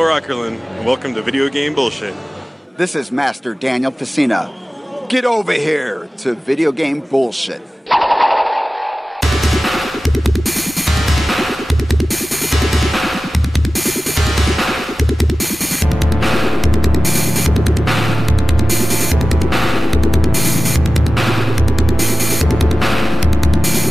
Zor Ackerlin, and welcome to Video Game Bullshit. This is Master Daniel Facina. Get over here to Video Game Bullshit.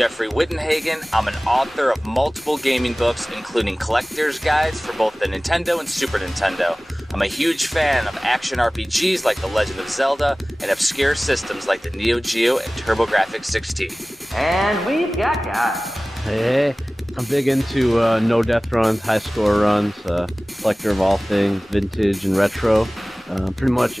Jeffrey Wittenhagen. I'm an author of multiple gaming books, including collector's guides for both the Nintendo and Super Nintendo. I'm a huge fan of action RPGs like The Legend of Zelda and obscure systems like the Neo Geo and TurboGrafx 16. And we've got guys. Hey, I'm big into uh, no death runs, high score runs, uh, collector of all things vintage and retro. Uh, pretty much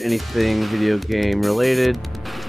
anything video game related.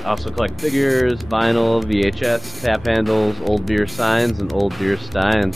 I also collect figures, vinyl, VHS, tap handles, old beer signs, and old beer steins.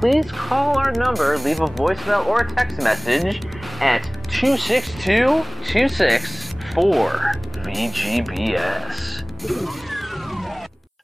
Please call our number, leave a voicemail or a text message at 262 264 VGBS.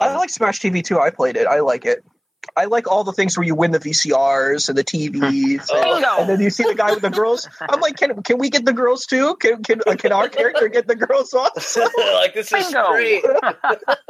I like Smash TV too. I played it. I like it. I like all the things where you win the VCRs and the TVs, and, and then you see the guy with the girls. I'm like, can can we get the girls too? Can can uh, can our character get the girls also? like this is Bingo. great. yeah,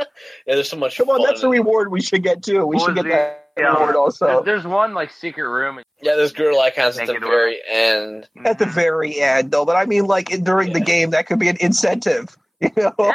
there's so much. Come on, that's the in it. reward we should get too. We What should get the- that yeah, reward also There's one like secret room. Yeah, there's girl icons at the it very end. at the very end, though. But I mean, like during the game, that could be an incentive. You know? Yeah,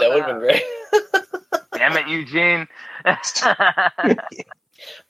That would have been great. Damn it, Eugene.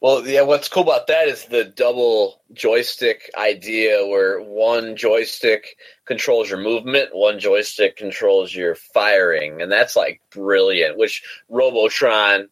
Well, yeah, what's cool about that is the double joystick idea where one joystick controls your movement, one joystick controls your firing, and that's like brilliant, which Robotron,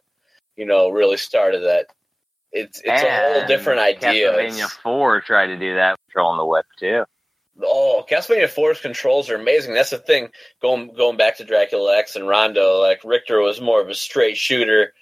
you know, really started that. It's it's a whole different idea. Castlevania It's- 4 tried to do that, controlling the whip too. Oh, Castlevania 4's controls are amazing. That's the thing. Going going back to Dracula X and Rondo, like Richter was more of a straight shooter,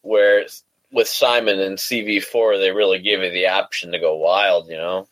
where with Simon and CV4, they really give you the option to go wild. You know.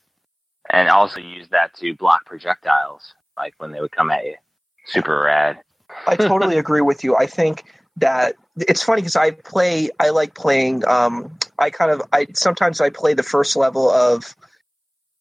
And also use that to block projectiles, like when they would come at you. Super rad. I totally agree with you. I think that it's funny because I play. I like playing. Um, I kind of. I sometimes I play the first level of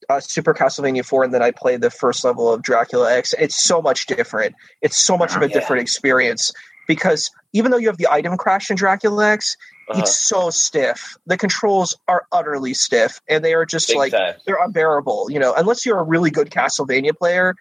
uh, Super Castlevania Four, and then I play the first level of Dracula X. It's so much different. It's so much of a Yeah. different experience because even though you have the item crash in Dracula X, Uh-huh. it's so stiff. The controls are utterly stiff, and they are just Big like time. they're unbearable. You know, unless you're a really good Castlevania player,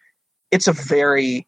it's a very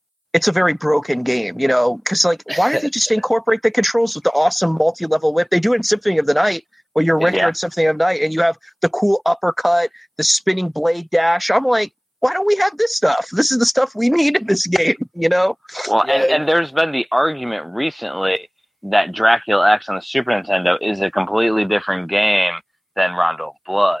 it's a very broken game. You know, because like why don't they just incorporate the controls with the awesome multi-level whip? They do it in Symphony of the Night, where you're Richter Yeah. in Symphony of the Night, and you have the cool uppercut, the spinning blade dash. I'm like. Why don't we have this stuff? This is the stuff we need in this game, you know? Well, and, and there's been the argument recently that Dracula X on the Super Nintendo is a completely different game than Rondo Blood.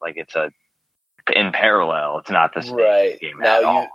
Like it's a in parallel. It's not the same Right game now, at you all.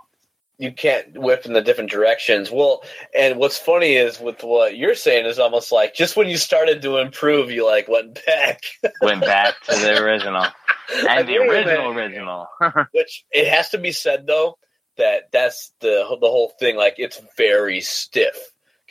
you can't whip in the different directions. Well, and what's funny is with what you're saying is almost like just when you started to improve, you like went back. Went back to the original and the original original. Which it has to be said though that that's the the whole thing. Like it's very stiff.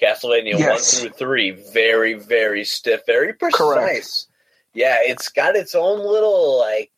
Castlevania Yes. one through three, very very stiff, very precise. Correct. Yeah, it's got its own little like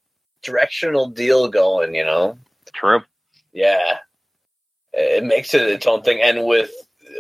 directional deal going. You know. True. Yeah, it makes it its own thing. And with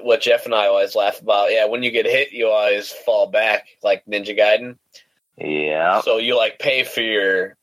what Jeff and I always laugh about, yeah, when you get hit, you always fall back like Ninja Gaiden. Yeah. So you like pay for your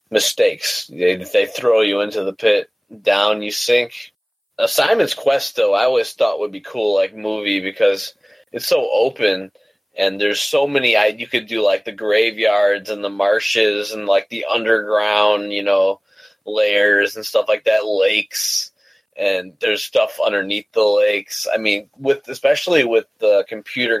mistakes. They, they throw you into the pit, down you sink. A Simon's Quest, though, I always thought would be cool, like movie, because it's so open and there's so many. I you could do like the graveyards and the marshes and like the underground, you know, layers and stuff like that, lakes. And there's stuff underneath the lakes. I mean, with especially with the computer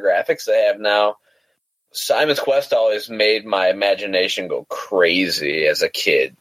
graphics they have now, Simon's Quest always made my imagination go crazy as a kid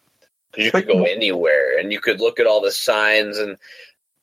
because you could go anywhere and you could look at all the signs and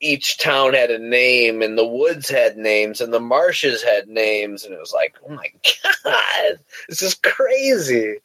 each town had a name, and the woods had names, and the marshes had names, and it was like, oh my god, this is crazy.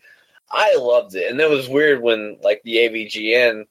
I loved it, and it was weird when like the AVGN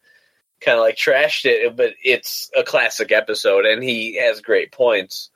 kind of like trashed it, but it's a classic episode, and he has great points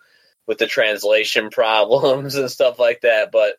with the translation problems and stuff like that. But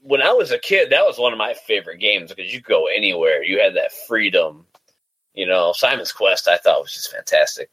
when I was a kid, that was one of my favorite games because you go anywhere. You had that freedom. You know, Simon's Quest I thought was just fantastic.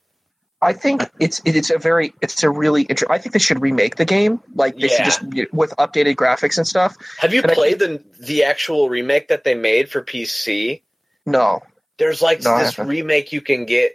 I think it's it's a very it's a really inter- I think they should remake the game like they Yeah. should just with updated graphics and stuff. Have you And I played the the actual remake that they made for PC? No, There's like No, this remake you can get,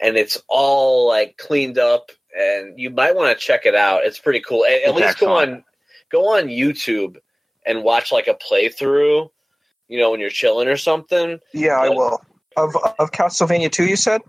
and it's all like cleaned up, and you might want to check it out. It's pretty cool. At, at least go excellent. on go on YouTube and watch like a playthrough. You know, when you're chilling or something. yeah, I will. Of of Castlevania 2 you said?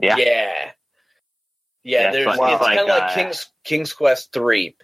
Yeah. Yeah. Yeah, Yeah, there's it's like- it's kind of like uh, King's King's Quest three,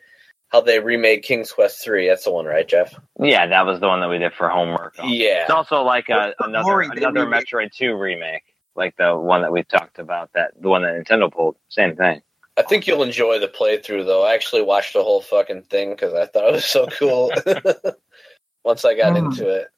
how they remade King's Quest three. That's the one, right, Jeff? Yeah, that was the one that we did for homework. Yeah, It's also like a, another another remade- Metroid Two remake, like the one that we talked about. That the one that Nintendo pulled. Same thing. I think you'll enjoy the playthrough though. I actually watched the whole fucking thing because I thought it was so cool. Once I got Hmm. into it,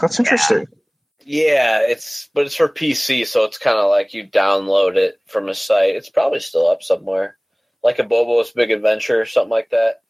That's interesting. yeah, it's but it's for PC, so it's kind of like you download it from a site. It's probably still up somewhere, like a Bobo's Big Adventure, or something like that.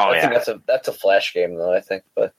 Oh I yeah, think that's a that's a flash game though. I think, but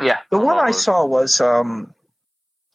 yeah. The one I saw was um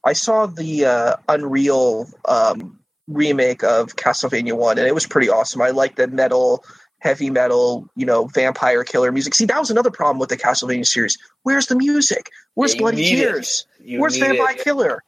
I saw the uh, Unreal um remake of Castlevania 1 and it was pretty awesome. I like the metal heavy metal, you know, vampire killer music. See, that was another problem with the Castlevania series. Where's the music? Where's Yeah, Bloody. Tears? Where's Vampire it. Killer?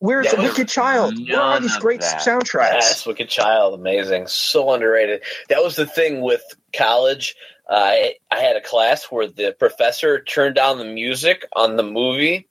Where's Yeah, the Wicked Child? Where are these great that. soundtracks? Yes, Wicked Child, amazing, so underrated. That was the thing with college. I I had a class where the professor turned down the music on the movie,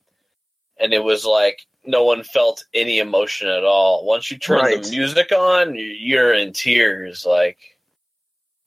and it was like no one felt any emotion at all. Once you turn Right. the music on, you're in tears. Like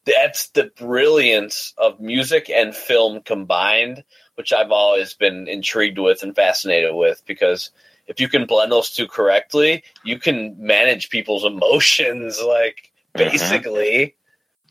that's the brilliance of music and film combined, which I've always been intrigued with and fascinated with because if you can blend those two correctly, you can manage people's emotions like Mhm. basically.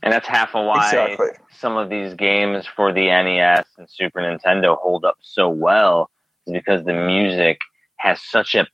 and that's half of why Exactly. some of these games for the NES and Super Nintendo hold up so well is because the music has such a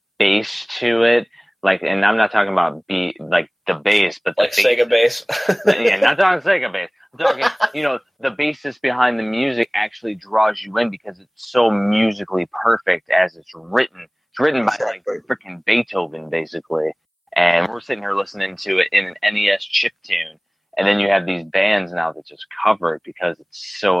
bass to it. Like, and I'm not talking about beat like the bass, but the Like bass Sega bass. yeah, not talking Sega bass. I'm talking, you know, the basis behind the music actually draws you in because it's so musically perfect as it's written. It's written by like freaking Beethoven, basically. And we're sitting here listening to it in an NES chip tune. And then you have these bands now that just cover it because it's so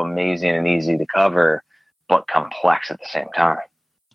amazing and easy to cover, but complex at the same time.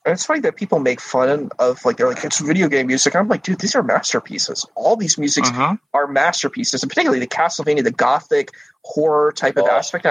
And it's funny that people make fun of like they're like it's video game music. I'm like, dude, these are masterpieces. All these musics Mm-hmm. are masterpieces, and particularly the Castlevania, the gothic horror type of Oh. aspect.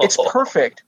It's perfect.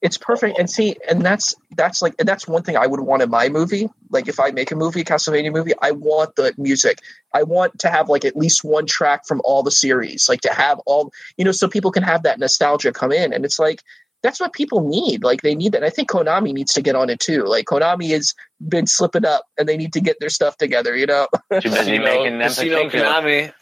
It's perfect. And see, and that's that's like and that's one thing I would want in my movie. Like if I make a movie, a Castlevania movie, I want the music. I want to have like at least one track from all the series. Like to have all you know, so people can have that nostalgia come in. And it's like that's what people need. Like they need that. I think Konami needs to get on it too. Like Konami has been slipping up and they need to get their stuff together, you know? Too busy You know, making them pachinko. Konami.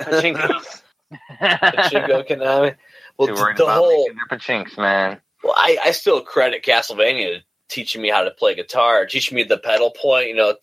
Pachinko. Pachinko Konami. Well, Too the, worried the about whole making their pachinks, man. Well, I, I still credit Castlevania teaching me how to play guitar, teaching me the pedal point, you know,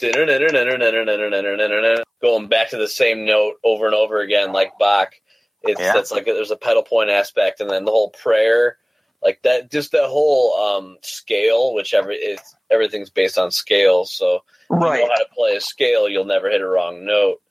going back to the same note over and over again, like Bach. It's Yeah. that's like there's a pedal point aspect, and then the whole prayer, like that, just that whole um, scale, which every it's everything's based on scale. So if you Right. know how to play a scale, you'll never hit a wrong note.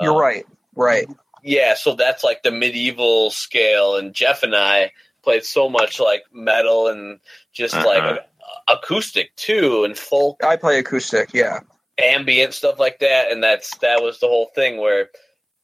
You're Um, right. Right. yeah, so that's like the medieval scale, and Jeff and I played so much like metal and just Uh-huh. like acoustic too, and folk, I play acoustic, yeah. ambient stuff like that, and that's that was the whole thing where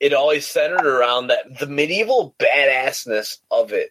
it always centered around that the medieval badassness of it,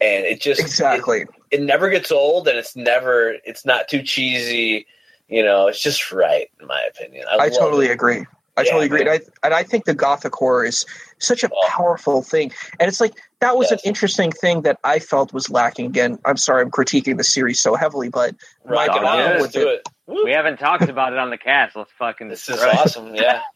and it just Exactly. it, it never gets old, and it's never it's not too cheesy, you know, it's just right in my opinion. I, I totally it. agree. I Yeah, totally agree. And. I, and I think the gothic horror is such a Oh. powerful thing. And it's like that was Yes. an interesting thing that I felt was lacking. Again, I'm sorry I'm critiquing the series so heavily, but Right, my problem with do it, it. We haven't talked about it on the cast. Let's fucking. This is destroy it. awesome. Yeah.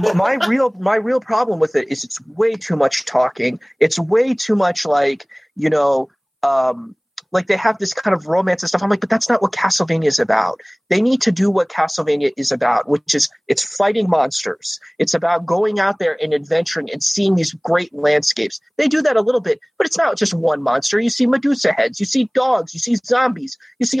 But my real my real problem with it is it's way too much talking. It's way too much like you know, um, like they have this kind of romance and stuff. I'm like, but that's not what Castlevania is about. They need to do what Castlevania is about, which is it's fighting monsters. It's about going out there and adventuring and seeing these great landscapes. They do that a little bit, but it's not just one monster. You see Medusa heads, you see dogs, you see zombies, you see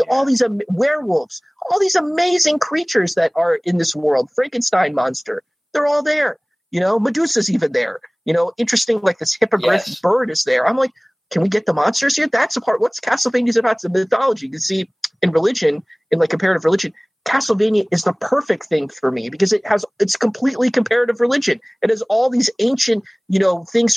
all these am- werewolves, all these amazing creatures that are in this world. Frankenstein monster, they're all there. You know, Medusa's even there. You know, interesting like this hippogriff Yes. bird is there. I'm like, can we get the monsters here? That's a part. What's Castlevania's about? It's the mythology. You see, in religion, in like comparative religion, Castlevania is the perfect thing for me because it has it's completely comparative religion. It has all these ancient, you know, things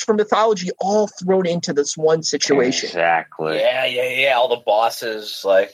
from mythology all thrown into this one situation. Exactly. Yeah, yeah, yeah. All the bosses, like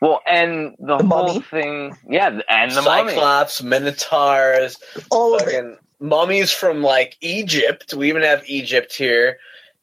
Well, and the, The whole mummy. thing, yeah, and the mummy. Cyclops, Minotaurs, All of it. fucking mummies from like Egypt. We even have Egypt here.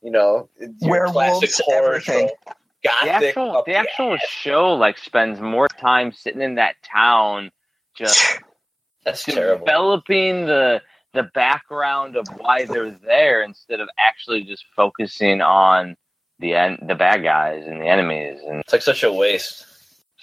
You know, your Werewolves, classic everything. show. The actual, the yeah. actual show like spends more time sitting in that town, just That's terrible. developing the the background of why they're there instead of actually just focusing on the en- the bad guys and the enemies and It's like such a waste.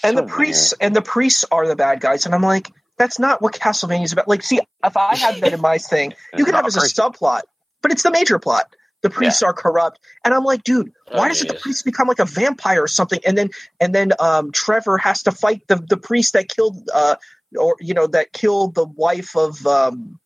and so the priests and the priests are the bad guys and i'm like that's not what Castlevania is about like see if i had that in my thing you could have as a subplot but it's the major plot the priests are corrupt. And i'm like dude why Oh, doesn't the priest become like a vampire or something? And then and then um trevor has to fight the the priest that killed uh or you know that killed the wife of um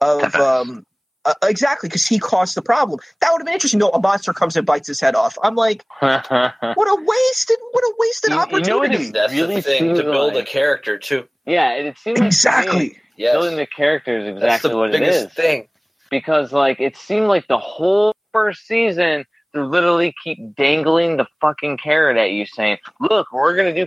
of um uh, exactly because he caused the problem. That would have been interesting no a monster comes and bites his head off. I'm like what a wasted what a wasted You- you know what opportunity. That's really the thing to build like- a character too. yeah, it, it seems like exactly. Yes, building the character is that's exactly the what it biggest is. thing. Because like it seemed like the whole first season they literally keep dangling the fucking carrot at you saying look we're gonna do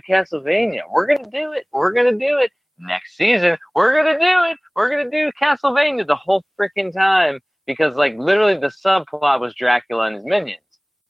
castlevania. We're gonna do it. We're gonna do it. Next season we're gonna do it. We're gonna do castlevania. The whole freaking time because like literally the subplot was dracula and his minions.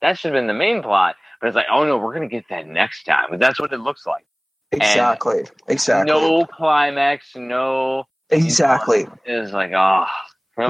That should have been the main plot but it's like oh no we're gonna get that next time. But that's what it looks like. Exactly. Exactly. no climax no exactly. it's like oh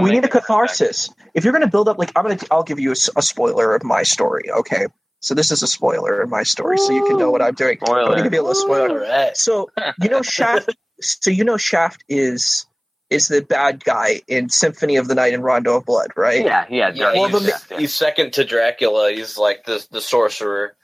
we need a catharsis. If you're going to build up, like I'm going to, I'll give you a spoiler of my story. Okay, so this is a spoiler of my story, so you can know what I'm doing. I'm going to Spoiler. give you a little All spoiler. right. So you know Shaft. so you know Shaft is is the bad guy in Symphony of the Night and Rondo of Blood, right? yeah yeah, Yeah, Well, he's, the- yeah. he's second to Dracula. He's like the the sorcerer.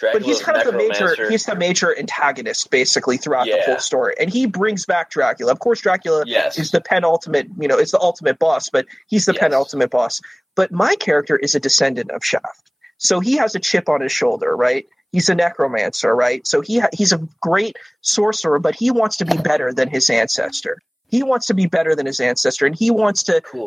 But he's kind of the major. He's the major antagonist, basically, throughout the whole story, and he brings back Dracula. Of course, Dracula yes. is the penultimate, you know, it's the ultimate boss, but he's the Yes. penultimate boss. But my character is a descendant of Shaft. So he has a chip on his shoulder, right? He's a necromancer, right? So he ha- he's a great sorcerer, but he wants to be better than his ancestor. He wants to be better than his ancestor, and he wants to Cool.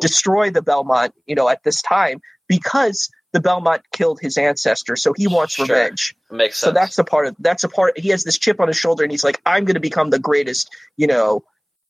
destroy the Belmont, you know, at this time because the Belmont killed his ancestor. So he wants Sure. revenge. Makes sense. So that's the part of that's a part. He has this chip on his shoulder, and he's like, "I'm going to become the greatest," you know,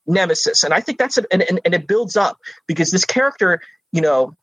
nemesis. And I think that's a, and, and and it builds up because this character, you know,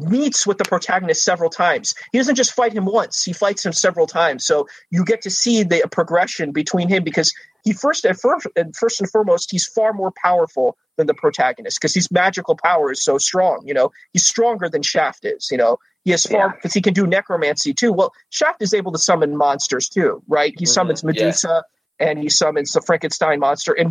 meets with the protagonist several times. He doesn't just fight him once; he fights him several times. So you get to see the progression between him because he first and first and first and foremost, he's far more powerful than the protagonist because his magical power is so strong. You know, he's stronger than Shaft is. You know, he has Yeah. because he can do necromancy too. Well, Shaft is able to summon monsters too, right? He Mhm, summons yeah. Medusa and he summons the Frankenstein monster in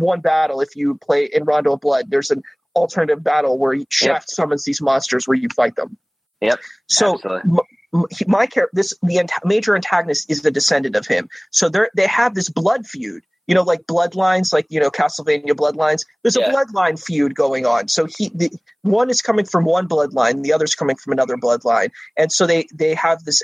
one battle. If you play in Rondo of Blood, there's an alternative battle where Shaft summons these monsters where you fight them. Yep, So absolutely. m- m- my character, this the ant- major antagonist is the descendant of him. So they they have this blood feud. You know, like bloodlines, like you know Castlevania bloodlines. There's Yeah. a bloodline feud going on. So he, the, one is coming from one bloodline, the other's coming from another bloodline, and so they they have this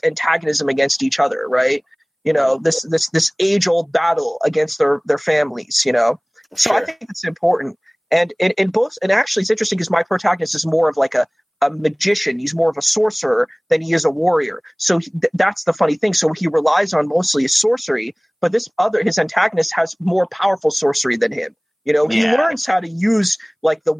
antagonism against each other, right? You know, mm-hmm. this this this age old battle against their their families. You know, so I think it's important. And in, in both, and actually, it's interesting because my protagonist is more of like a, a magician. He's more of a sorcerer than he is a warrior. So he, th- that's the funny thing. So he relies on mostly his sorcery, but this other, his antagonist has more powerful sorcery than him. You know, he learns how to use like the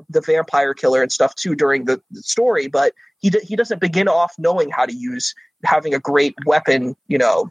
the vampire killer and stuff too during the, the story, but he d- he doesn't begin off knowing how to use having a great weapon, you know,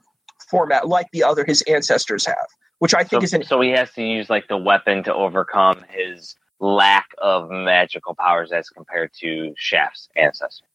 format like the other his ancestors have. which I think so, is an so he has to use like the weapon to overcome his lack of magical powers as compared to Shaft's ancestor.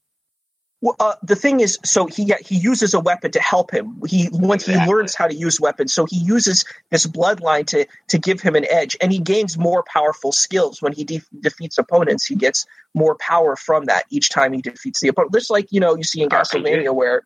Well, uh, the thing is, so he he uses a weapon to help him. He once Exactly. he learns how to use weapons, so he uses this bloodline to to give him an edge, and he gains more powerful skills when he de- defeats opponents. He gets more power from that each time he defeats the opponent. Just like you know, you see in RPG. Castlevania, where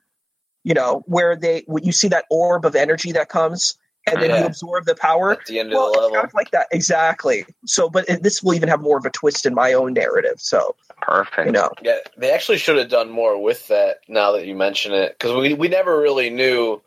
you know where they you see that orb of energy that comes, and then you absorb the power. At the end of the it's level. kind of like that, exactly. So, but it, this will even have more of a twist in my own narrative. So, Perfect. you know, Yeah, they actually should have done more with that. Now that you mention it, because we we never really knew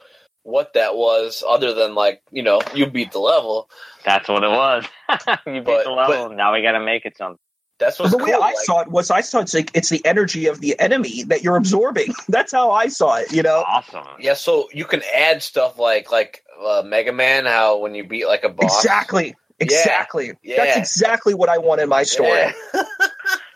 what that was, other than like you know you beat the level. That's what it was. you beat But- the level. now we got to make it something. That's what's the cool. way I like- saw it was I saw it's like it's the energy of the enemy that you're absorbing. That's how I saw it. You know, Awesome. Yeah, so you can add stuff like like uh, Mega Man. How when you beat like a boss, exactly, exactly. Yeah. That's exactly what I want in my story. Yeah.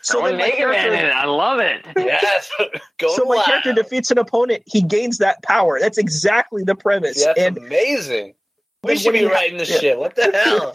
So Throwing then my Mega Man in character, it. I love it. yes, going so my wild. character defeats an opponent. He gains that power. That's exactly the premise. Yeah, that's and amazing. We should be writing this yeah. shit. What the hell?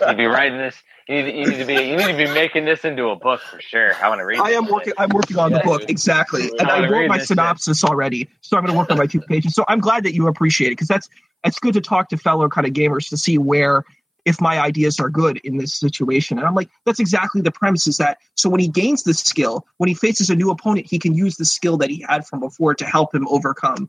You'd be writing this. You need, you need to be. You need to be making this into a book for sure. I want to read. I this am shit. working. I'm working on the book dude. exactly, and I I wrote my this shit. synopsis already. So I'm going to work on my two pages. So I'm glad that you appreciate it because that's it's good to talk to fellow kind of gamers to see where if my ideas are good in this situation. And I'm like, that's exactly the premise. Is that so when he gains the skill, when he faces a new opponent, he can use the skill that he had from before to help him overcome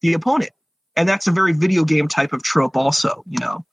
the opponent. And that's a very video game type of trope, also. You know.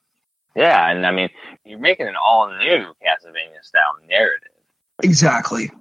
Yeah, and I mean, you're making an all new Castlevania style narrative. Exactly.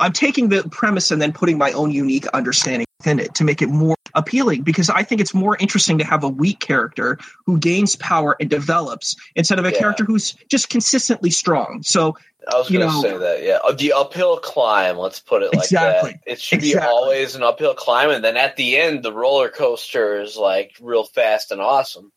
I'm taking the premise and then putting my own unique understanding within it to make it more appealing because I think it's more interesting to have a weak character who gains power and develops instead of a Yeah. character who's just consistently strong. So I was You going to know- say that. Yeah, the uphill climb. Let's put it like Exactly. that. It should be always an uphill climb, and then at the end, the roller coaster is like real fast and awesome.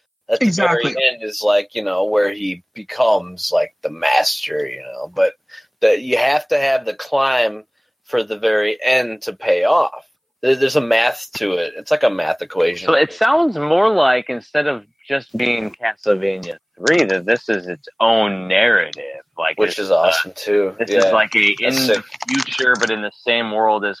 At the Exactly. very end is like you know where he becomes like the master. You know, but that you have to have the climb for the very end to pay off. There's a math to it. It's like a math equation. So it sounds more like instead of just being Castlevania three, that this is its own narrative. Like which is uh, awesome too. This yeah. is like a in That's the future, but in the same world as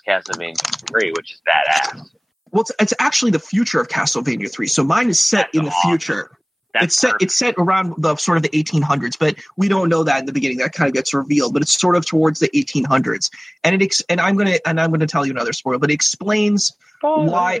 Castlevania three, which is badass. well it's, it's actually the future of Castlevania 3. So mine is set That's in the awesome. future. That's it's set perfect. it's set around the sort of the 1800s but we don't know that in the beginning that kind of gets revealed but it's sort of towards the 1800s and it ex- and i'm going to and i'm going to tell you another spoiler but it explains why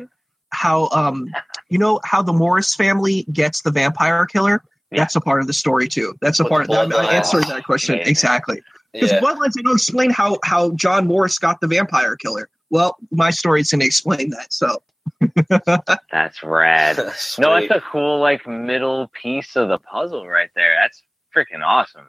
how um you know how the morris family gets the vampire killer Yeah. that's a part of the story too that's a With part the i'm bloodline. answering that question Amazing. exactly because yeah. bloodlines they don't explain how how john morris got the vampire killer well my story is going to explain that so That's rad. No, Sweet. that's a cool like middle piece of the puzzle right there. That's freaking awesome.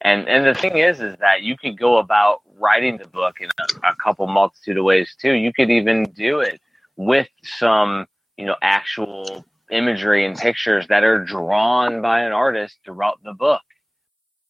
And and the thing is, is that you could go about writing the book in a, a couple multitude of ways too. You could even do it with some, you know, actual imagery and pictures that are drawn by an artist throughout the book,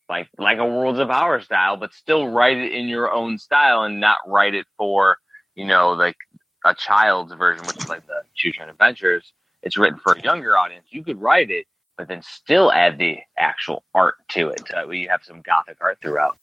like like a Worlds of Power style, but still write it in your own style and not write it for, you know, like a child's version, which is like the Choose Your Own Adventures. It's written for a younger audience. You could write it, but then still add the actual art to it. So you have some gothic art throughout.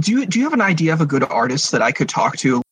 do you do you have an idea of a good artist that i could talk to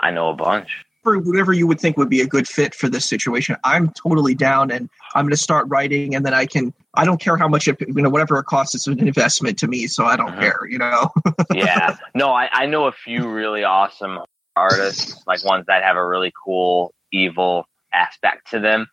I know a bunch. for whatever you would think would be a good fit for this situation. I'm totally down, and I'm going to start writing, and then I can. I don't care how much it, you know, whatever it costs. It's an investment to me, so I don't Mhm. care. You know. yeah. No, I, I know a few really awesome artists, like ones that have a really cool evil aspect to them.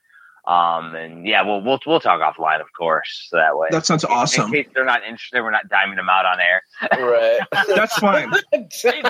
Um, and yeah, we'll we'll we'll talk offline, of course. So that way, that sounds awesome. In case they're not interested, we're not diming them out on air. right. That's fine. He's trying to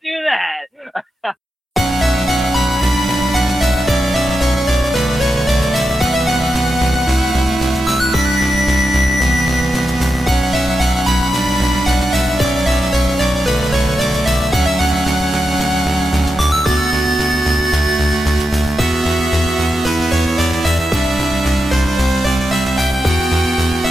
do that.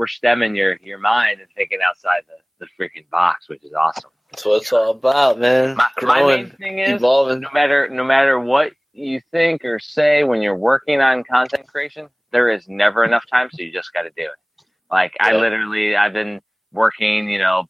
we're we're stemming your your mind and thinking outside the the freaking box, which is awesome. That's what it's all about, man. My, my main thing is evolving. no matter no matter what you think or say when you're working on content creation, there is never enough time, so you just got to do it. Like I literally, I've been working, you know,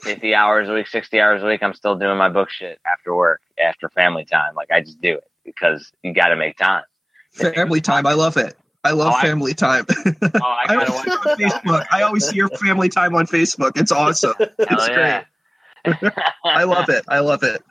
fifty hours a week, sixty hours a week. I'm still doing my book shit after work, after family time. Like I just do it because you got to make time. Family time. I love it. I love Oh, I- family time. Oh, I I gotta always watch Facebook. I always see your family time on Facebook. It's awesome. It's yeah. I love it. I love it.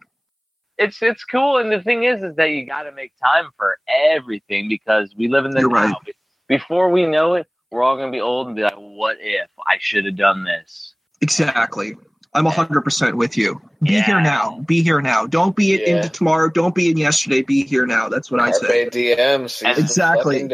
it's it's cool and the thing is is that you got to make time for everything because we live in the You're now. right. before we know it we're all going to be old and be like what if i should have done this Exactly. I'm 100% with you. Be Yeah. here now. Be here now. Don't be it Yeah. into tomorrow. Don't be in yesterday. Be here now. That's what I say. Carpe diem, seize the Exactly. and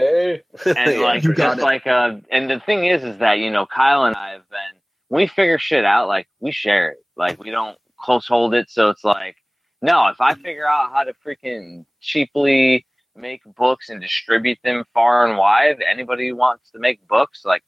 like You got just it. like uh and the thing is is that you know kyle and i have been we figure shit out like we share it like we don't close hold it so it's like no if i figure out how to freaking cheaply make books and distribute them far and wide anybody who wants to make books like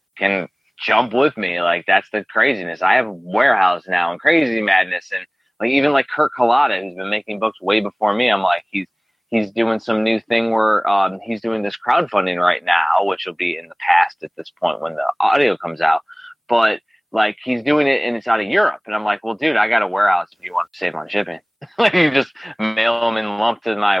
can jump with me like that's the craziness i have a warehouse now and crazy madness and like even like kurt Kalata, who's been making books way before me i'm like he's he's doing some new thing where um, he's doing this crowdfunding right now, which will be in the past at this point when the audio comes out. But like he's doing it and it's out of Europe, and I'm like, well, dude, I got a warehouse if you want to save on shipping. like you just mail them in lump to my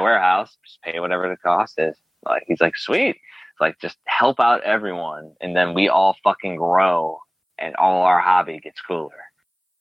warehouse, just pay whatever the cost is. Like he's like, sweet. It's like just help out everyone, and then we all fucking grow, and all our hobby gets cooler.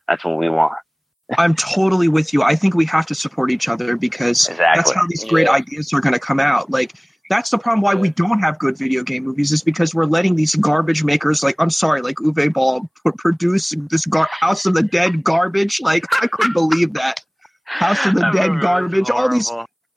That's what we want. I'm totally with you. I think we have to support each other because that's how these great Yeah. ideas are going to come out. Like that's the problem why we don't have good video game movies is because we're letting these garbage makers like I'm sorry, like Uwe Boll produce this gar- House of the Dead garbage. Like I couldn't believe that. House of the That Dead garbage. All these.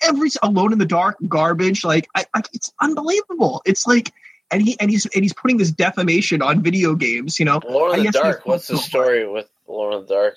Every Alone in the Dark garbage. Like I, I it's unbelievable. It's like and he and he's and he's putting this defamation on video games. You know, Lord I of the Dark. he's What's the also- story with Lord of the Dark?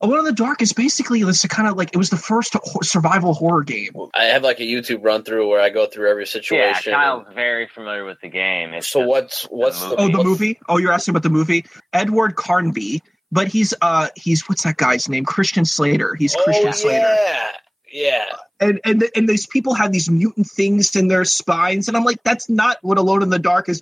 Alone in the Dark is basically this kind of like it was the first ho- survival horror game. I have like a YouTube run through where I go through every situation. Yeah, situation. Kyle's very familiar with the game. It's so what's what's the the, Oh, the what's- movie? Oh, you're asking about the movie? Edward Carnby, but he's uh he's what's that guy's name? Christian Slater. He's Christian Oh Slater. yeah, yeah. And and and these people have these mutant things in their spines, and I'm like, that's not what Alone in the Dark is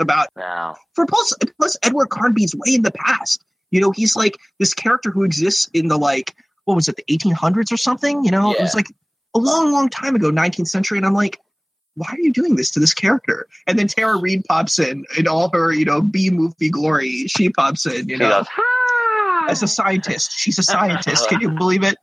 about. No. For plus, plus Edward Carnby's way in the past. You know, he's like this character who exists in the like what was it, the 1800s or something? You know, it was like a long, long time ago, 19th century, and I'm like. Why are you doing this to this character? And then Tara Reid pops in in all her, you know, B movie glory. She pops in, you She know goes, as a scientist. She's a scientist. Can you believe it?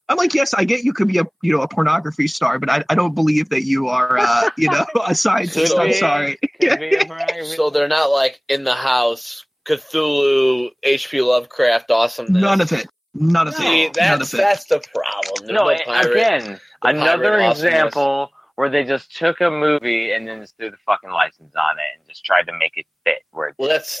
I'm like, yes, I get you could be a you know a pornography star, but I, I don't believe that you are uh, you know a scientist. I'm Could sorry. Could be a pornography. So they're not like in the house, Cthulhu, H.P. Lovecraft, awesomeness. None of it. None of See, it. None that's of it. that's the problem. There's no, no, pirate. again, another pirate awesomeness. Where they just took a movie and then just threw the fucking license on it and just tried to make it fit. Where Well, that's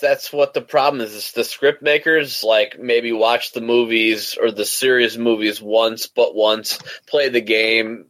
that's what the problem is. is the script makers like maybe watch the movies or the series movies once, but once play the game,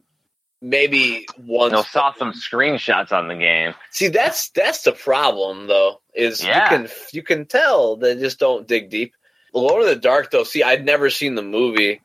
maybe once. know, saw some screenshots on the game. See, that's that's the problem though. Is Yeah. you can you can tell they just don't dig deep. Lord of the Dark though. See, I'd never seen the movie,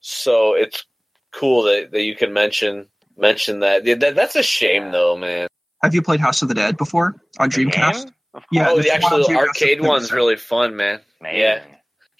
so it's cool that, that you can mention mention that. Yeah, that. That's a shame though, man. Have you played House of the Dead before on The Dreamcast? Of Yeah, oh, there's the actual on Dreamcast arcade one's really fun, man. Amazing. Yeah.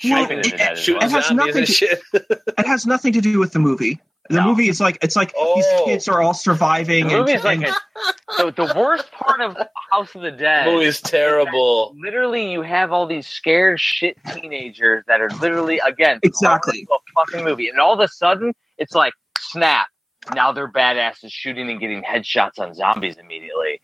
Well, Shooting it- into that as Shooting well. It has nothing to- It has nothing to do with the movie. The No. movie is like it's like these Oh. kids are all surviving. The movie's and, like and- a, so the worst part of House of the Dead. The is terrible. Literally, you have all these scared shit teenagers that are literally again Exactly. a fucking movie, and all of a sudden it's like snap. Now they're badasses shooting and getting headshots on zombies immediately.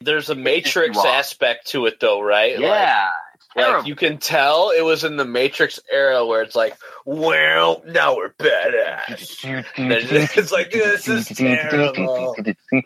There's a Matrix aspect to it, though, right? Yeah, Like, like you can tell it was in the Matrix era where it's like, well, now we're badass. it's like this is terrible.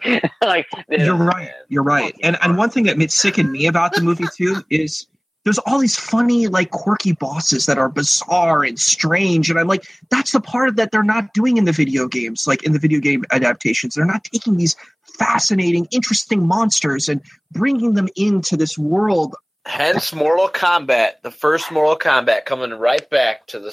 like You're right. You're right. And and one thing that made sickened me about the movie too is there's all these funny, like quirky bosses that are bizarre and strange. And I'm like, that's the part that they're not doing in the video games, like in the video game adaptations. They're not taking these fascinating, interesting monsters and bringing them into this world Hence, Mortal Kombat, the first Mortal Kombat, coming right back to the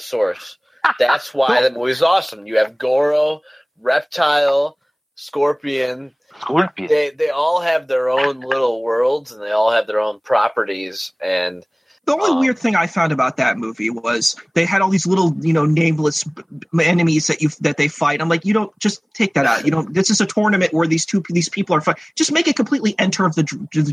source. That's why the movie's awesome. You have Goro, Reptile, Scorpion. Scorpion. They they all have their own little worlds and they all have their own properties. And The only Um, weird thing I found about that movie was they had all these little, you know, nameless b- b- enemies that you that they fight. I'm like, you don't just take that out. You know, this is a tournament where these two these people are fighting. Just make it completely Enter of the the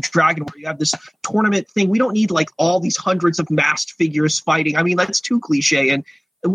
Dragon, where you have this tournament thing. We don't need like all these hundreds of masked figures fighting. I mean, that's too cliche. And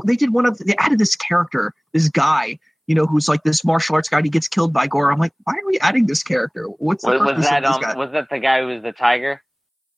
they did one of they added this character, this guy. You know, who's like this martial arts guy? And he gets killed by Goro. I'm like, why are we adding this character? What's the Was, was that of this um? guy? Was that the guy who was the tiger?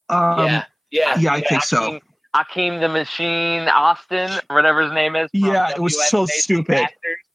Um, yeah, yeah, yeah, I think so. Akeem, Akeem the Machine Austin, whatever his name is. Yeah, it was so stupid.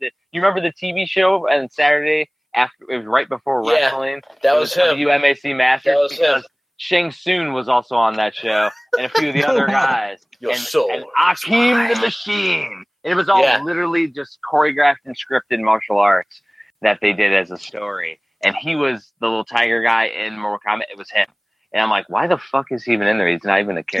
You remember the TV show and Saturday after it was right before Yeah, wrestling? that It was him. WMAC Masters That was him. Because Shang Tsung was also on that show, and a few of the No, other wow. guys. Your and, soul. and Akeem the Machine. And it was all Yeah. literally just choreographed and scripted martial arts that they did as a story. And he was the little tiger guy in Mortal Kombat. It was him. And I'm like, why the fuck is he even in there? He's not even a character.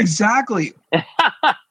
Exactly.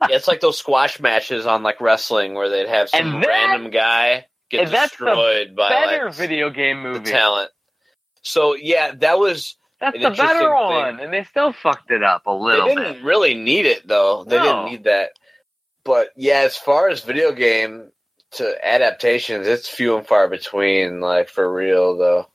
Yeah, it's like those squash matches on like wrestling where they'd have some And that- random guy get and destroyed by Better like video game the movie. talent. So yeah, that was That's an the interesting better thing. one. And they still fucked it up a little. they didn't bit. really need it though. They No. didn't need that. But yeah, as far as video game to adaptations, it's few and far between. Like for real though.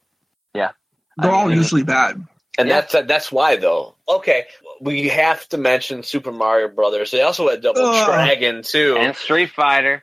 Yeah, they're all mean- usually bad. And Yeah. that's uh, that's why though. Okay, we have to mention Super Mario Brothers. They also had Double Ugh. Dragon too. And Street Fighter.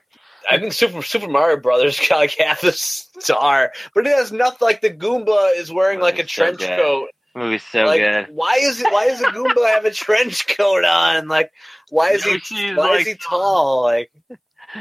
I think Super Super Mario Brothers got like half a star, but it has nothing. Like the Goomba is wearing oh, like a It's so trench coat. Movie's so like, good. why is it? Why does the Goomba have a trench coat on? Like, why is he? Yoshi's Why like- is he tall? Like,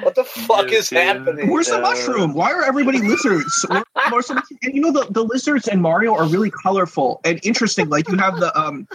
what the fuck is happening? Where's the mushroom? Why are everybody lizards? Where- where's the- and you know the, the lizards and Mario are really colorful and interesting. Like you have the um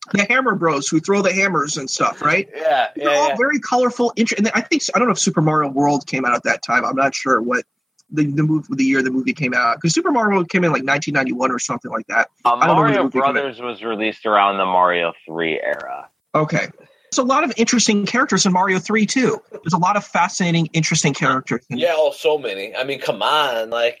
the Hammer Bros who throw the hammers and stuff, right? Yeah, They're yeah, all yeah. very colorful. Inter- and I think I don't know if Super Mario World came out at that time. I'm not sure what the the movie the year the movie came out because Super Mario World came in like 1991 or something like that. Uh, I don't know when the Mario movie. Brothers was released around the Mario 3 era. Okay. There's a lot of interesting characters in Mario 3 too. There's a lot of fascinating, interesting characters. in Yeah, oh, so many. I mean, come on, like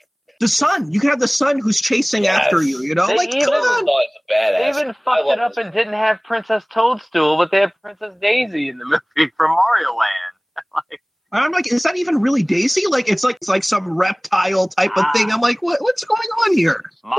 The sun. You can have the sun who's chasing Yes. after you. You know, They like even- come on. thought it was a badass. They even I fucked it up this. and didn't have Princess Toadstool, but they had Princess Daisy in the movie from Mario Land. And I'm like, is that even really Daisy? Like, it's like it's like some reptile type of thing. I'm like, what what's going on here? So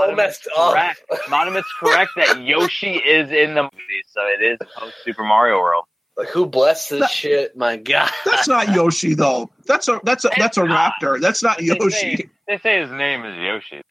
correct. Monument's correct that Yoshi is in the movie, so it is post Super Mario World. Like, who blessed this That- shit? My God. That's not Yoshi though. That's a that's a that's a not. raptor. That's not They say, Yoshi. they say his name is Yoshi.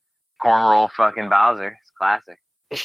Cornroll fucking Bowser. It's classic.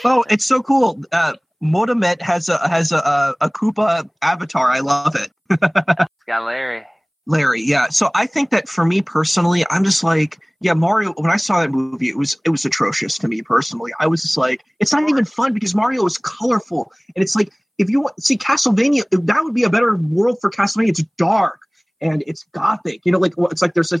Oh, it's so cool. Uh, Modamet has a has a, a a Koopa avatar. I love it. It's got Larry. Larry, yeah. So I think that for me personally, I'm just like, yeah, Mario. When I saw that movie, it was it was atrocious to me personally. I was just like, it's not even fun because Mario is colorful, and it's like if you want see Castlevania, that would be a better world for Castlevania. It's dark and it's gothic. You know, like it's like there's a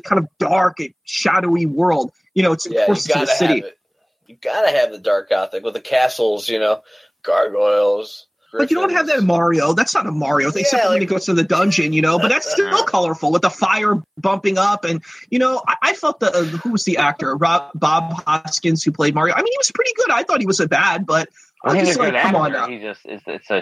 kind of dark, shadowy world. You know, it's Yeah, you forced to the gotta have it. You gotta have the dark gothic with the castles, you know, gargoyles. But you don't have that Mario. That's not a Mario thing, except Yeah, for when like- he goes to the dungeon, you know. But that's still colorful with the fire bumping up, and you know, I, I felt the uh, who was the actor, Rob Bob Hoskins, who played Mario. I mean, he was pretty good. I thought he was a bad, but I was He's just a like, good come on actor. now, He just it's, it's a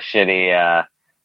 shitty, uh,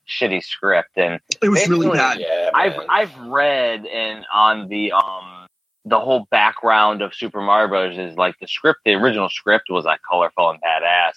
shitty script, and it was really bad. Yeah, I've. I've read and on the um the whole background of Super Mario Bros. is like the script, the original script was like colorful and badass,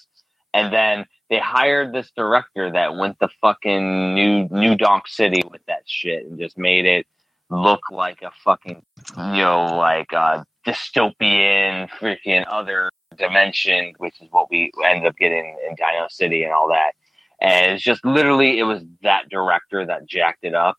and then they hired this director that went to fucking New New Donk City with that shit and just made it look like a fucking you know like a dystopian freaking other dimension, which is what we ended up getting in Dino City and all that. And it's just literally it was that director that jacked it up.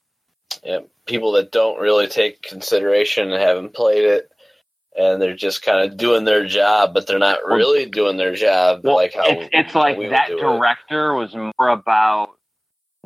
yeah, people that don't really take consideration and haven't played it, and they're just kind of doing their job, but they're not really doing their job Well, like how it's, it's like we that do it. director was more about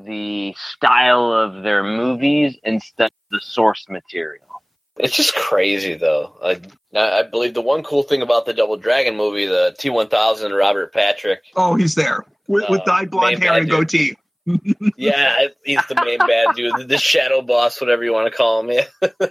the style of their movies instead of the source material. It's just crazy though. I, I believe the one cool thing about the Double Dragon movie, the T one thousand Robert Patrick. Oh, he's there with, with Uh, dyed blonde hair and bad dude. goatee. Yeah, he's the main bad dude, the shadow boss, whatever you want to call him. Yeah.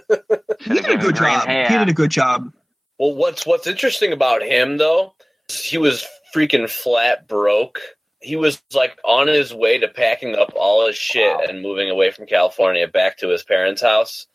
He did a good job. hair. He did a good job. Well, what's what's interesting about him though, is he was freaking flat broke. He was like on his way to packing up all his shit Wow. and moving away from California back to his parents' house.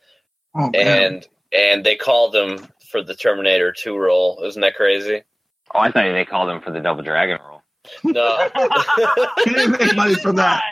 Oh. And and they called him for the Terminator 2 role. Isn't that crazy? Oh, I thought they called him for the Double Dragon role. No. he didn't make money from that.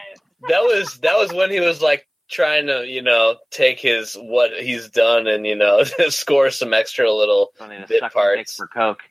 that was that was when he was like trying to, you know, take his what he's done and, you know, score some extra little Bit suck my dick parts. for coke.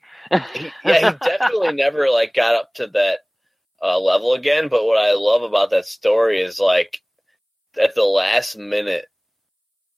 he, yeah, he definitely never like got up to that uh, level again. But what I love about that story is like at the last minute,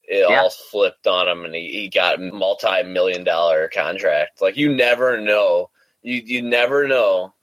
it Yeah. all flipped on him, and he, he got multi-million dollar contract. Like you never know, you you never know.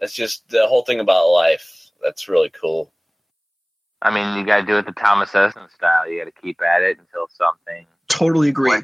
That's just the whole thing about life. That's really cool. I mean, you got to do it the Thomas Edison style. You got to keep at it until something. Totally agree.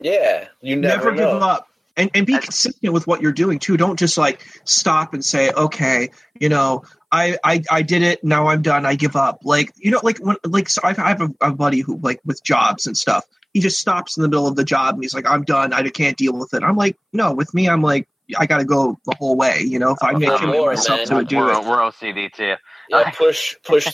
Yeah, you never, Never, give up. And, and be That's- consistent with what you're doing too. Don't just like stop and say, okay, you know, I, I, I did it. Now I'm done. I give up. Like, you know, like when, like, so I've, I have a, a buddy who like with jobs and stuff, he just stops in the middle of the job and he's like, I'm done. I can't deal with it. I'm like, no, with me, I'm like, I got to go the whole way. You know, if I make commit more, myself man. to it, do we're, it. we're OCD too. Yeah, push push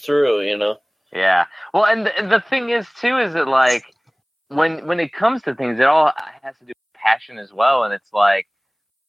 through. You know. Yeah. Well, and the, the thing is too is that like when when it comes to things, it all has to do with passion as well. And it's like,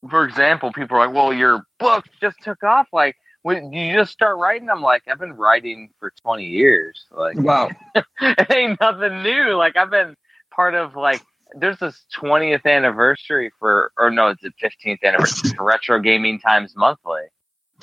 for example, people are like, "Well, your book just took off. Like, when you just start writing?" I'm like, "I've been writing for 20 years. Like, Wow. it ain't nothing new. Like, I've been part of like." There's this 20th anniversary for, or no, it's the 15th anniversary for Retro Gaming Times Monthly,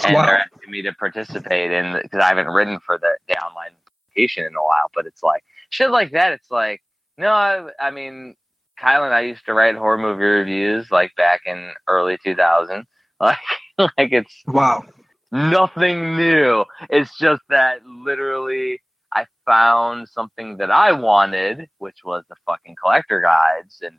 and Wow. they're asking me to participate in because I haven't written for the, the online publication in a while. But it's like shit like that. It's like no, I, I mean, Kyle and I used to write horror movie reviews like back in early 2000. Like, like it's Wow. nothing new. It's just that literally I found something that I wanted, which was the fucking collector guides and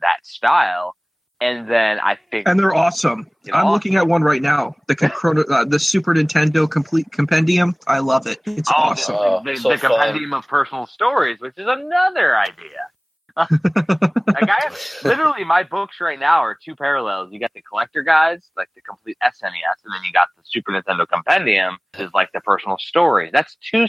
that style. And then I figured, And they're awesome. You I'm know? looking at one right now. The chrono, uh, the Super Nintendo complete compendium. I love it. It's Oh, awesome. Oh, the, so the compendium of personal stories, which is another idea. Like I have, literally, my books right now are two parallels. You got the collector guides, like the complete SNES, and then you got the Super Nintendo Compendium, is like the personal stories. That's two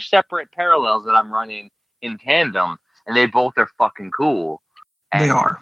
separate parallels that I'm running in tandem, and they both are fucking cool. And, they are.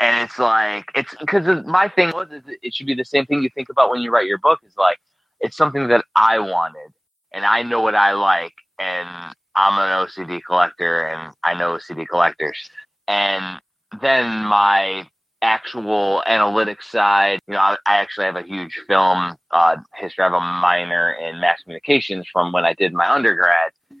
and it's like it's because my thing was is it should be the same thing you think about when you write your book. Is like it's something that I wanted, and I know what I like, and I'm an OCD collector, and I know OCD collectors, and then my actual analytics side, you know, I, I actually have a huge film uh, history. I have a minor in mass communications from when I did my undergrad, and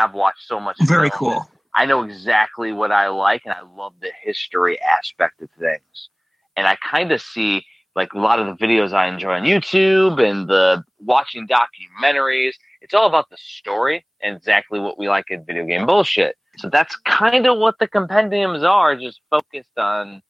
I've watched so much. Very cool. I know exactly what I like, and I love the history aspect of things. And I kind of see like a lot of the videos I enjoy on YouTube and the watching documentaries. It's all about the story and exactly what we like in video game bullshit. So that's kind of what the compendiums are, just focused on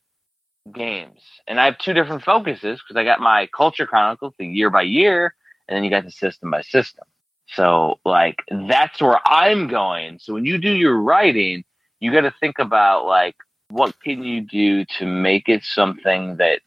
games. And I have two different focuses because I got my culture chronicles, the year by year, and then you got the system by system. So like that's where I'm going. So when you do your writing, you got to think about like what can you do to make it something that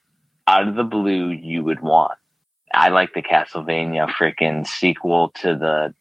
out of the blue you would want. I like the Castlevania freaking sequel to the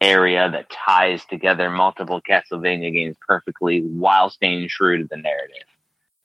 area that ties together multiple Castlevania games perfectly while staying true to the narrative.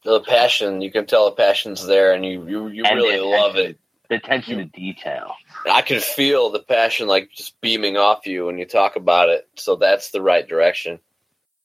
The passion, you can tell the passion's there, and you you, you And really love it. The attention to detail. I can feel the passion like just beaming off you when you talk about it. So that's the right direction.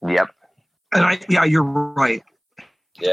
Yep. And I, yeah, you're right.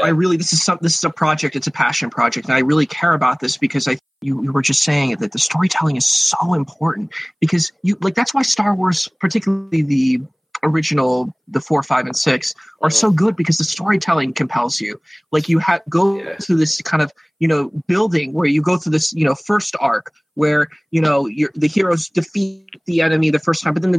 I really, this is some, this is a project. It's a passion project, and I really care about this because I, you, you were just saying it that the storytelling is so important because you like that's why Star Wars, particularly the original, the four, five, and six, are so mm-hmm. good because the storytelling compels you. Like you have go Yeah. through this kind of you know building where you go through this you know first arc where you know the heroes defeat the enemy the first time, but then the,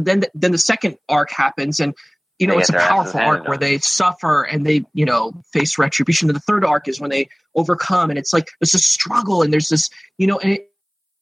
then the, then the second arc happens and you know, it's a get their asses powerful arc where they suffer and they, you know, face retribution. And the third arc is when they overcome, and it's like there's a struggle, and there's this, you know, and it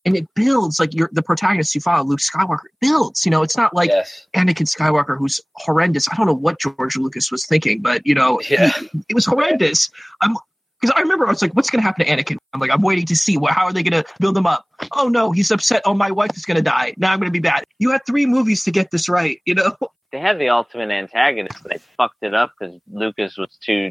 and it builds like you're the protagonist you follow, Luke Skywalker, builds. You know, it's not like yes. Anakin Skywalker who's horrendous. I don't know what George Lucas was thinking, but you know, Yeah. he- it was horrendous. I'm because I remember I was like, what's going to happen to Anakin? I'm like, I'm waiting to see what. How are they going to build him up? Oh no, he's upset. Oh, my wife is going to die. Now I'm going to be bad. You had three movies to get this right. You know. they had the ultimate antagonist. They fucked it up because Lucas was too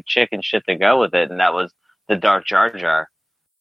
chicken shit to go with it, and that was the Dark Jar Jar.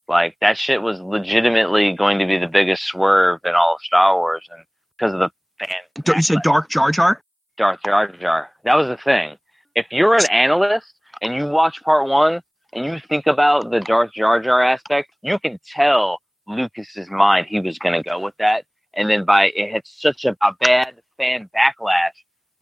Like that shit was legitimately going to be the biggest swerve in all of Star Wars, and because of the fan You said Dark Jar Jar. Darth Jar Jar. That was the thing. If you're an analyst and you watch part one and you think about the Darth Jar Jar aspect, you can tell Lucas's mind he was going to go with that, and then by it had such a, a bad fan backlash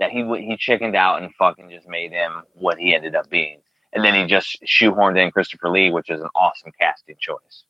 that he he chickened out and fucking just made him what he ended up being, and then he just shoehorned in Christopher Lee, which is an awesome casting choice,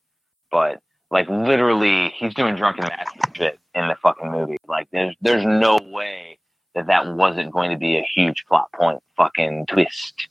but. Like literally, he's doing drunken master shit in the fucking movie. Like, there's there's no way that that wasn't going to be a huge plot point fucking twist.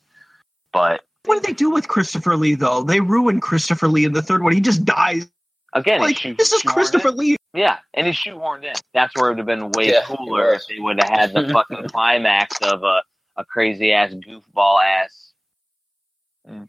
But What did they do with Christopher Lee though? They ruined Christopher Lee in the third one. He just dies. Again, like this is Christopher. Lee. Yeah, and he shoehorned in. That's where it would have been way Yeah, cooler if they would have had the fucking climax of a, a crazy ass goofball ass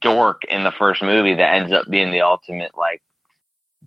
dork in the first movie that ends up being the ultimate like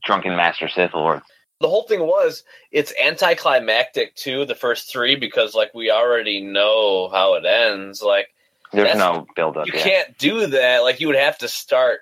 drunken master Sith Lord. the whole thing was it's anticlimactic too the first three because like we already know how it ends like There's no build up you yet. can't do that like you would have to start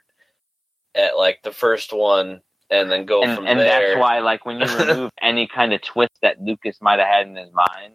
at like the first one and then go and, from and there And that's why like when you remove any kind of twist that Lucas might have had in his mind,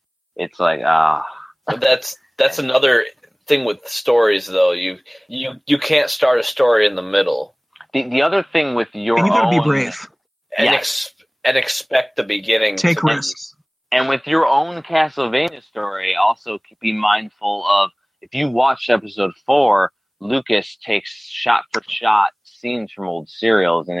it's like ah But that's that's another thing with stories though you you you can't start a story in the middle the the other thing with your And you got to be own- brave. and Yes. ex- and expect the beginning Take to be- risks. And with your own Castlevania story, also be mindful of if you watched episode four, Lucas takes shot for shot scenes from old serials and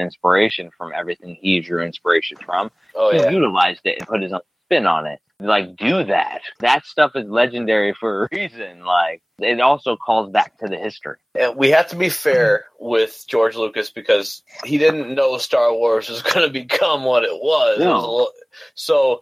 inspiration from everything he drew inspiration from. oh he yeah utilized it and put his own spin on it. Like, do that. That stuff is legendary for a reason. Like, it also calls back to the history. and we have to be fair with George Lucas because he didn't know Star Wars was going to become what it was. It was little- so,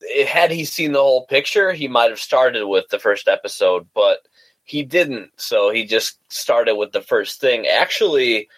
it, had he seen the whole picture, he might have started with the first episode, but he didn't. So he just started with the first thing. Actually,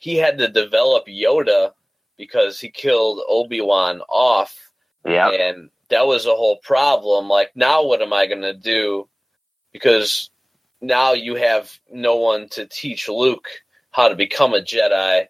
he had to develop Yoda because he killed Obi Wan off Yeah. and that was a whole problem. Like, now what am I going to do? Because now you have no one to teach Luke how to become a Jedi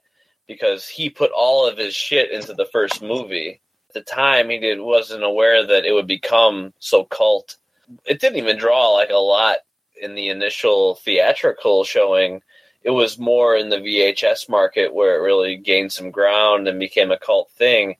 because he put all of his shit into the first movie. At the time, he did wasn't aware that it would become so cult. It didn't even draw like a lot in the initial theatrical showing. It was more in the VHS market where it really gained some ground and became a cult thing.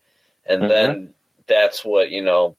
And Mhm. then that's what, you know,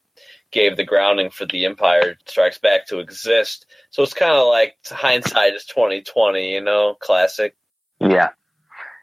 gave the grounding for the Empire Strikes Back to exist. So it's kind of like hindsight is twenty twenty, you know, classic. Yeah.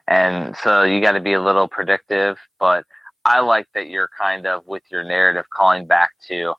And so you got to be a little predictive, but I like that you're kind of with your narrative calling back to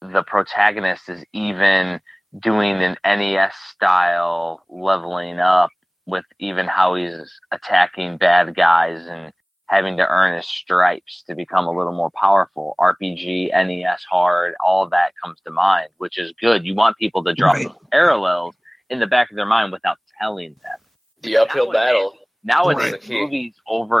the protagonist is even doing an NES style leveling up with even how he's attacking bad guys and having to earn his stripes to become a little more powerful. RPG, NES hard, all that comes to mind, which is good. You want people to draw Right. parallels in the back of their mind without telling them. The uphill Nowadays- battle. Nowadays, Right. movies over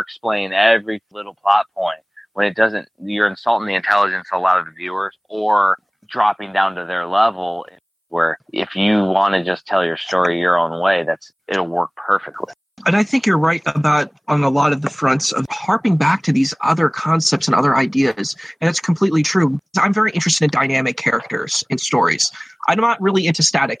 explain every little plot point when it doesn't. You're insulting the intelligence of a lot of the viewers or dropping down to their level. Where if you want to just tell your story your own way, that's it'll work perfectly. And I think you're right about on a lot of the fronts of harping back to these other concepts and other ideas. And it's completely true. I'm very interested in dynamic characters in stories. I'm not really into static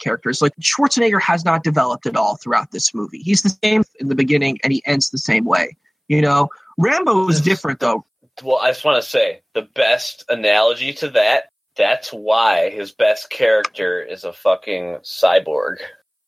characters. Like Schwarzenegger has not developed at all throughout this movie. He's the same in the beginning and he ends the same way. You know, Rambo is different though. Well, I just want to say the best analogy to that. That's why his best character is a fucking cyborg.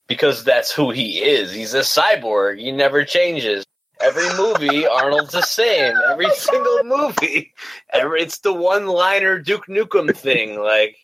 Because that's who he is. He's a cyborg. He never changes. Every movie, Arnold's the same. Every single movie. Every, it's the one liner Duke Nukem thing. Like,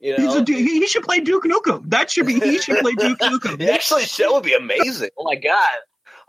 You He's know, he should play Duke Nukem. That should be he should play Duke Nukem. Actually, that would be amazing. Oh my god,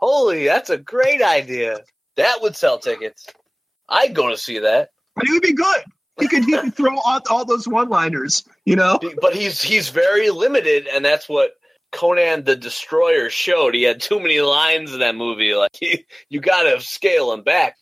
holy, that's a great idea. That would sell tickets. I'd go to see that. But it would be good. He could he could throw out all those one liners. You know. But he's he's very limited, and that's what Conan the Destroyer showed. He had too many lines in that movie. Like he, you got to scale him back.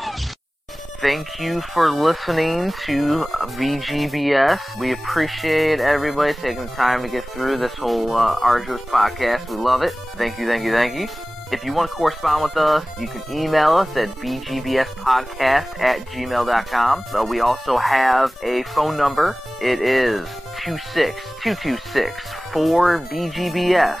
Thank you for listening to VGBS. We appreciate everybody taking the time to get through this whole uh, arduous podcast. We love it. Thank you, thank you, thank you. If you want to correspond with us, you can email us at vgbspodcast at gmail.com. Uh, we also have a phone number. It is 26226-4VGBS.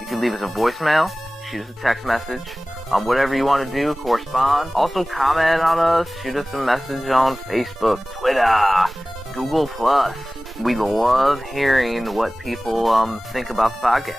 You can leave us a voicemail, shoot us a text message, um, whatever you want to do, correspond. Also comment on us, shoot us a message on Facebook, Twitter, Google Plus. We love hearing what people um, think about the podcast.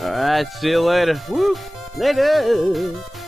All right, see you later. Woo! Later.